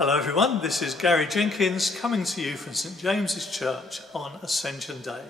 Hello everyone, this is Gary Jenkins coming to you from St James's Church on Ascension Day.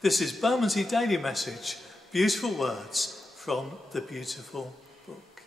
This is Bermondsey Daily Message, beautiful words from the beautiful book.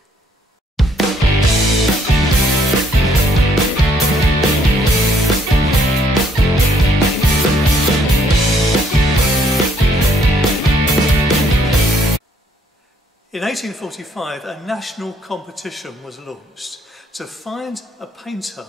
In 1845, a national competition was launched to find a painter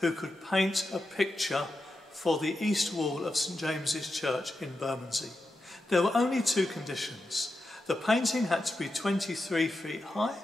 who could paint a picture for the east wall of St James's Church in Bermondsey. There were only two conditions. The painting had to be 23 feet high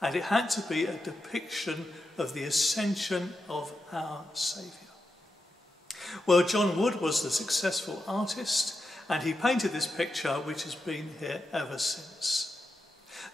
and it had to be a depiction of the ascension of our Saviour. Well, John Wood was the successful artist and he painted this picture which has been here ever since.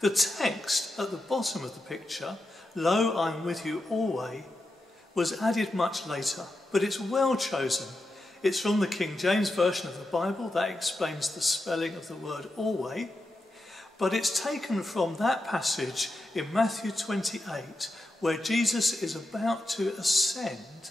The text at the bottom of the picture, Lo, I'm with you always, was added much later, but it's well chosen. It's from the King James Version of the Bible that explains the spelling of the word always, but it's taken from that passage in Matthew 28 where Jesus is about to ascend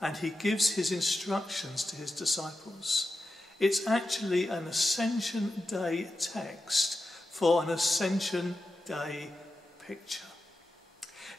and he gives his instructions to his disciples. It's actually an Ascension Day text for an Ascension Day picture.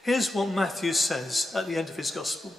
Here's what Matthew says at the end of his Gospel.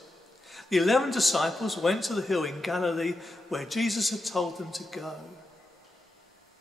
The eleven disciples went to the hill in Galilee where Jesus had told them to go.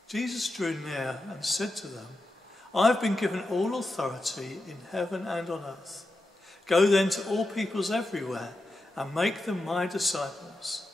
Jesus drew near and said to them, I have been given all authority in heaven and on earth. Go then to all peoples everywhere and make them my disciples.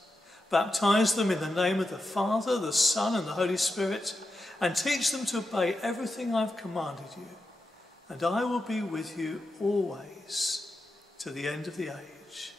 Baptize them in the name of the Father, the Son, and the Holy Spirit and teach them to obey everything I've commanded you. And I will be with you always to the end of the age.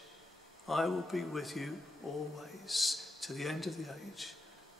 I will be with you always to the end of the age.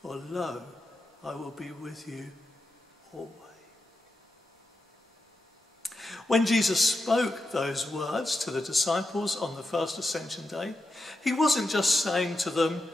Or lo, I will be with you always. When Jesus spoke those words to the disciples on the first ascension day, he wasn't just saying to them,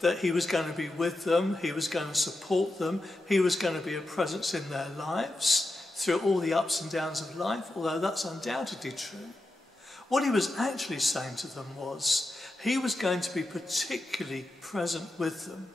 that he was going to be with them, he was going to support them, he was going to be a presence in their lives through all the ups and downs of life, although that's undoubtedly true. What he was actually saying to them was he was going to be particularly present with them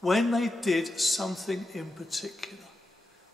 when they did something in particular,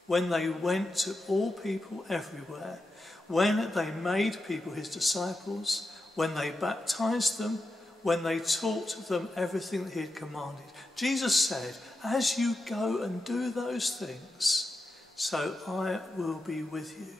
when they went to all people everywhere, when they made people his disciples, when they baptized them, when they taught them everything that he had commanded. Jesus said, As you go and do those things, so I will be with you.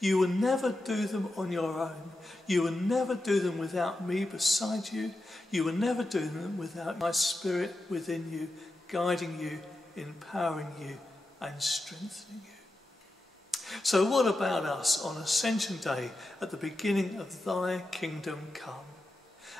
You will never do them on your own. You will never do them without me beside you. You will never do them without my spirit within you, guiding you, empowering you, and strengthening you. So, what about us on Ascension Day at the beginning of Thy Kingdom Come?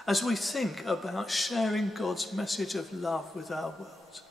as we think about sharing God's message of love with our world.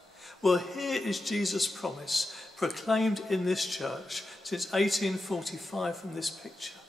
Well, here is Jesus' promise proclaimed in this church since 1845 from this picture.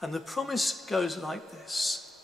And the promise goes like this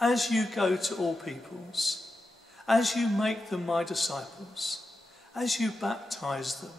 As you go to all peoples, as you make them my disciples, as you baptize them,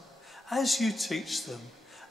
as you teach them,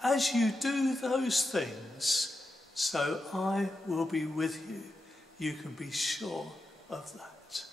as you do those things, so I will be with you you can be sure of that.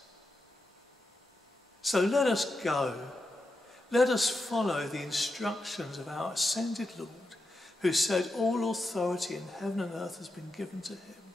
So let us go. Let us follow the instructions of our ascended Lord, who said, All authority in heaven and earth has been given to him,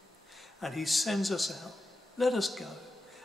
and he sends us out. Let us go.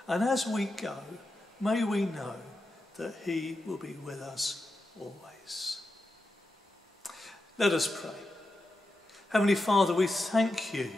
And as we go, may we know that he will be with us always. Let us pray. Heavenly Father, we thank you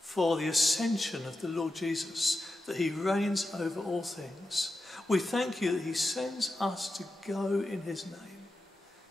for the ascension of the Lord Jesus, that he reigns over all things. We thank you that he sends us to go in his name.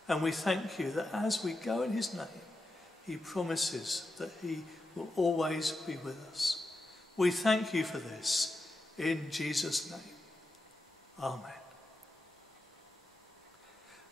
And we thank you that as we go in his name, he promises that he will always be with us. We thank you for this in Jesus' name. Amen.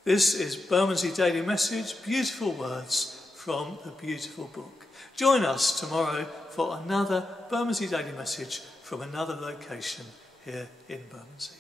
This is Bermondsey Daily Message, beautiful words from the beautiful book. Join us tomorrow for another Bermondsey Daily Message from another location here in Bermondsey.